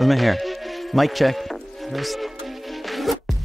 Look at hair? Mic check.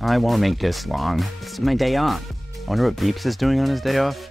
I won't make this long. It's my day off. I wonder what Meeps is doing on his day off.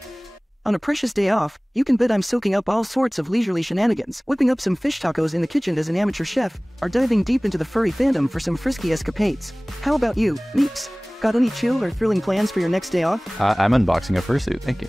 On a precious day off, you can bet I'm soaking up all sorts of leisurely shenanigans, whipping up some fish tacos in the kitchen as an amateur chef, or diving deep into the furry fandom for some frisky escapades. How about you, Meeps? Got any chill or thrilling plans for your next day off? Uh, I'm unboxing a fursuit. Thank you.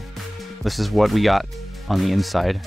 This is what we got on the inside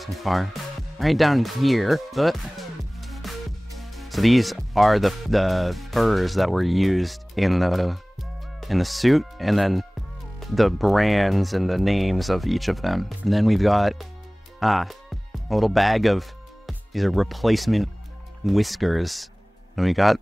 so far. Right down here. But so these are the the furs that were used in the in the suit, and then the brands and the names of each of them. And then we've got ah a little bag of these are replacement whiskers, and we got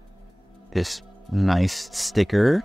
this nice sticker,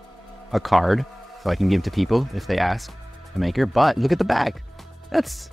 a card, so I can give to people if they ask the maker. But look at the bag. That's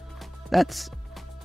that's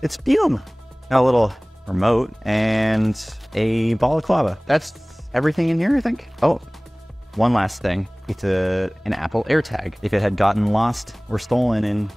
it's Fume. Got a little remote and a balaclava. That's everything in here, I think. Oh, one last thing. It's a an Apple AirTag. If it had gotten lost or stolen in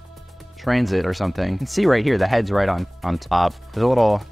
transit or something, you can see right here, the head's right on, on top. There's a little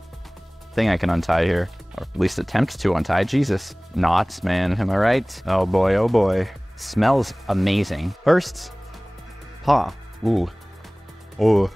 thing I can untie here, or at least attempt to untie. Jesus. Knots, man, am I right? Oh boy, oh boy. Smells amazing. First, paw. Ooh. Ooh.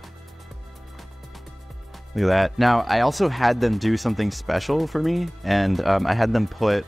Look at that. Now, I also had them do something special for me, and um, I had them put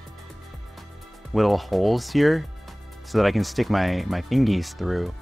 little holes here so that I can stick my, my fingies through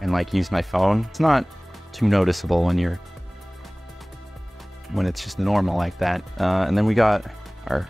and like use my phone. It's not too noticeable when you're, when it's just normal like that. Uh, and then we got our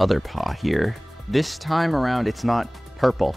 other paw here. This time around, it's not purple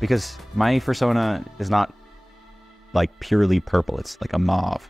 because my Fursona is not like purely purple. It's like a mauve.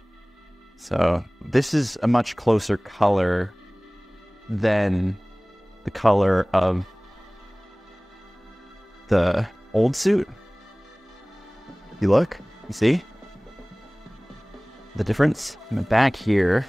So this is a much closer color than the color of the old suit. You look, you see the difference in the back here.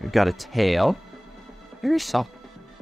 We've got a tail, very soft,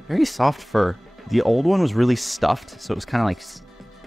very soft fur. The old one was really stuffed, so it was kind of like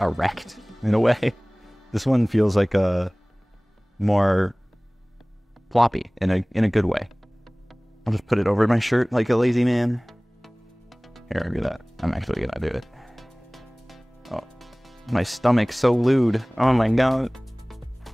erect in a way. This one feels like a more floppy in a in a good way. I'll just put it over my shirt like a lazy man. Here, I'll do that. I'm actually gonna do it. Oh, my stomach's so lewd. Oh my god.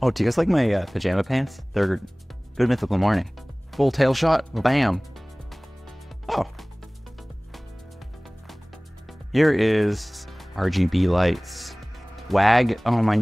Oh, do you guys like my uh, pajama pants? They're good mythical morning. Full tail shot, bam. Oh. Here is RGB lights. Wag. Oh my.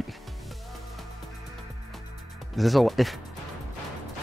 Is this a?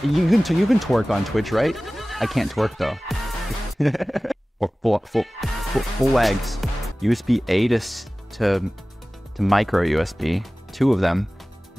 You can you can twerk on Twitch, right? I can't twerk though. or full, full, full, full wags. USB A to, to, to micro USB. Two of them.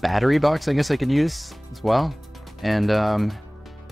Battery box, I guess I could use as well. And um,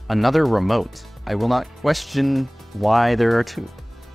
another remote. I will not question why there are two.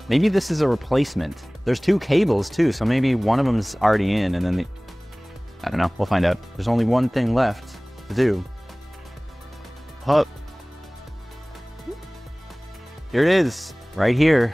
Maybe this is a replacement. There's two cables too, so maybe one of them's already in and then the... I don't know, we'll find out. There's only one thing left to do. Hup. Here it is, right here.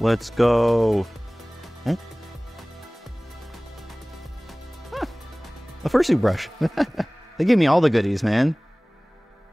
Let's go. Ah, a fursuit brush. they give me all the goodies, man.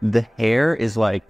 The hair is like,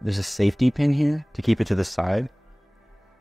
there's a safety pin here to keep it to the side.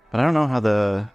But I don't know how the,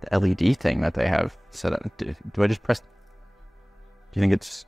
the LED thing that they have set up. Do, do I just press? Do you think it's?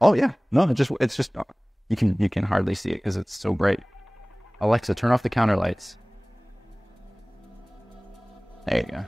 Oh yeah, no, it just it's just you can you can hardly see it because it's so bright. Alexa, turn off the counter lights. There you go.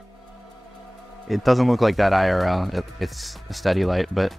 It doesn't look like that IRL. It, it's a steady light, but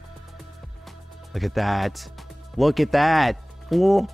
look at that. Look at that. Ooh.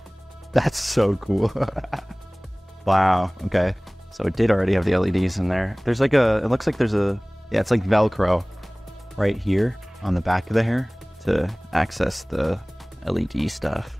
That's so cool. wow. Okay. So it did already have the LEDs in there. There's like a, it looks like there's a, yeah, it's like Velcro right here on the back of the hair to access the LED stuff.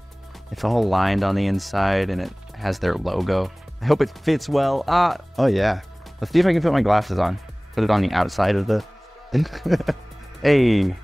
It's all lined on the inside and it has their logo. I hope it fits well. Ah, oh yeah. Let's see if I can put my glasses on. Put it on the outside of the. hey,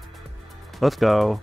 let's go.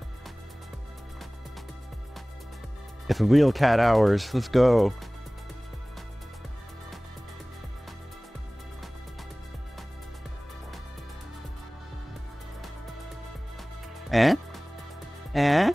It's real cat hours. Let's go. Eh? Eh?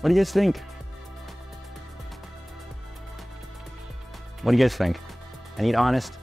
What do you guys think? What do you guys think? I need honest,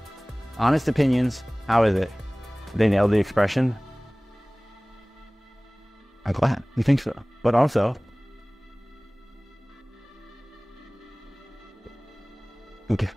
honest opinions. How is it? They nailed the expression. I'm glad. You think so? But also, okay.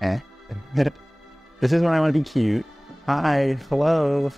Eh. this is when I want to be cute. Hi, hello.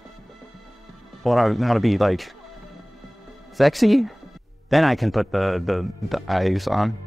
Well, I want to be like sexy. Then I can put the the, the eyes on.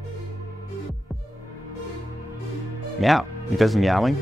Meow. He does meowing.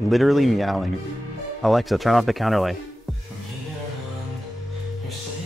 Literally meowing. Alexa, turn off the counterlay.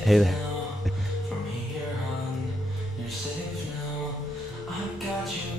Hey there.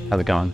How's it going?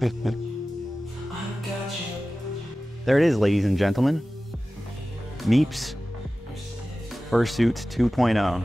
there it is, ladies and gentlemen. Meeps Fursuit 2.0.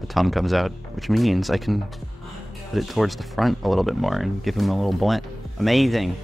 The tongue comes out, which means I can put it towards the front a little bit more and give him a little blunt. Amazing.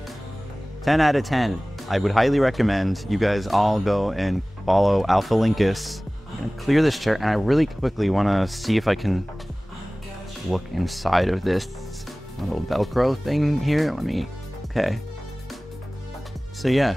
10 out of 10. I would highly recommend you guys all go and follow Alpha Lyncis. I'm gonna clear this chair and I really quickly wanna see if I can look inside of this little Velcro thing here. Let me, okay. So yeah,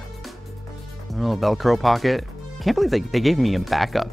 a little Velcro pocket. Can't believe they, they gave me a backup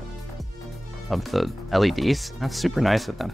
of the LEDs. That's super nice of them.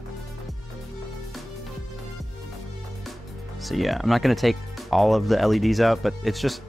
So yeah, I'm not gonna take all of the LEDs out, but it's just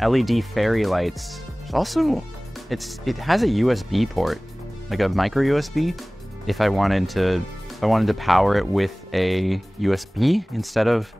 LED fairy lights. It's also, it's it has a USB port, like a micro USB. If I wanted to, if I wanted to power it with a USB instead of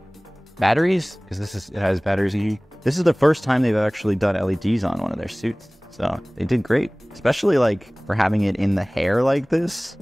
batteries, because this is it has batteries. This is the first time they've actually done LEDs on one of their suits, so they did great. Especially like for having it in the hair like this.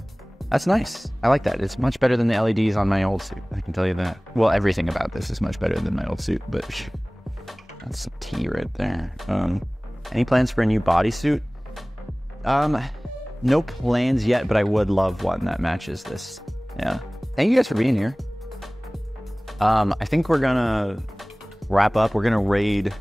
That's nice. I like that. It's much better than the LEDs on my old suit. I can tell you that. Well, everything about this is much better than my old suit, but that's some tea right there. Um, any plans for a new bodysuit? Um, no plans yet, but I would love one that matches this. Yeah. Thank you guys for being here. Um, I think we're gonna wrap up. We're gonna raid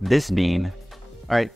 this bean. All right.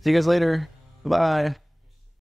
See you guys later. Bye.